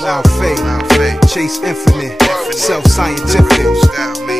Lao Fai, Chace Infinite, Self Scientific.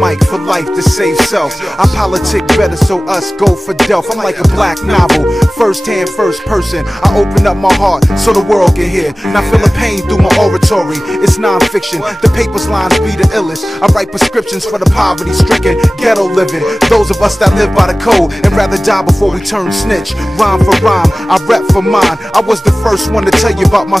For life to save self. I politic better, so us go for Delph. I'm like a black novel, first hand, first person. I open up my heart so the world can hear. Now feel the pain through my oratory. It's non-fiction. The paper's lines be the illest. I write prescriptions for the poverty stricken, ghetto living. Those of us that live by the code and rather die before we turn snitch. Rhyme for rhyme, I rep for mine. I was the first one to tell you about my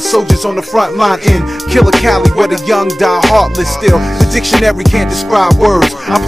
soldiers on the front line in Killer Cali, where the young die heartless still. The dictionary can't describe words. I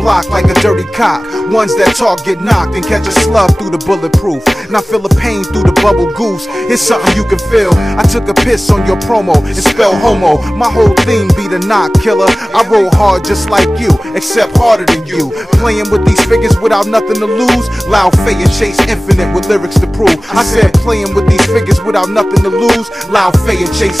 the like a dirty cop. Ones that talk get knocked and catch a slug through the bulletproof. Now feel the pain through the bubble goose. It's something you can feel. I took a piss on your promo and spell homo. My whole theme be the knock killer. I roll hard just like you, except harder than you. Playing with these figures without nothing to lose. Lao Fai and Chace Infinite with lyrics to prove. I said playing with these figures without nothing to lose. Lao Fai and Chace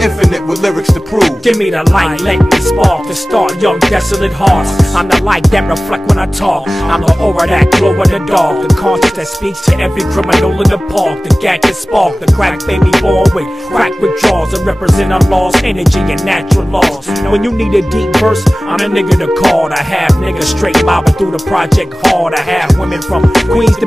Infinite with lyrics to prove. Give me the light, let me spark to start young desolate hearts. I'm the light that reflect when I talk. I'm the aura that glow in the dark. The conscience that speaks to every criminal in the park. The gat gadget spark, the crack baby born with crack withdrawals and represent our lost energy and natural laws. When you need a deep verse, I'm a nigga to call. I have niggas straight mobbing through the project hard. I have women from Queens to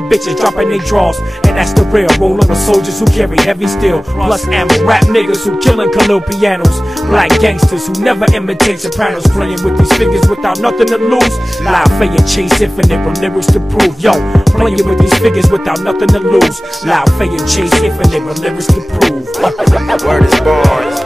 bitches dropping their draws. And that's the real roller with soldiers who carry heavy steel. Plus ammo, rap niggas who killing Khalil pianos. Black gangsters who never imitate sopranos. Playing with these figures without nothing to lose. Loud your and Chace Infinite with lyrics to prove. Yo, playing with these figures without nothing to lose. Lao Fai and Chace Infinite with lyrics to prove. Word is bars.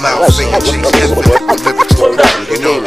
Lao Fai and Chace Infinite. Lyrics to prove. You know.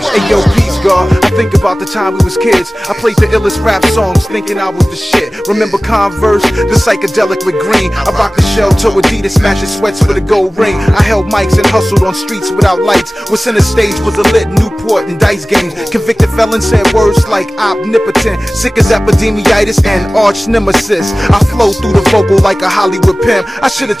Hey yo, peace God. Think about the time we was kids. I played the illest rap songs, thinking I was the shit. Remember Converse, the psychedelic with green. I rocked the shell to Adidas, smashing sweats with a gold ring. I held mics and hustled on streets without lights. Was center stage was a lit Newport and dice games. Convicted felon said words like omnipotent, sick as epidemiitis and arch nemesis. I flow through the vocal like a Hollywood pimp. I should have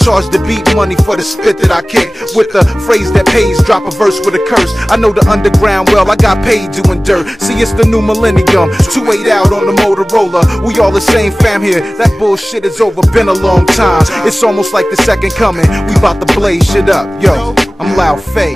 charged the beat money for the spit that I kick. With the phrase that pays, drop a verse with a curse. I know the underground well, I got paid doing dirt. See, it's the new millennium. 2 8 out on the Motorola. We all the same fam here. That bullshit is over, been a long time. It's almost like the second coming. We about to blaze shit up. Yo, I'm Lao Fai.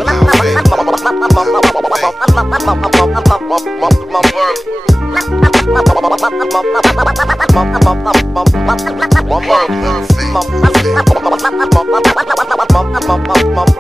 One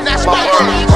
that's my work.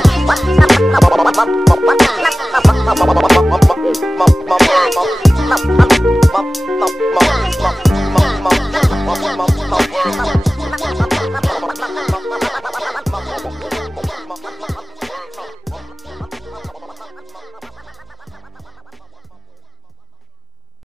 my, my, my, my,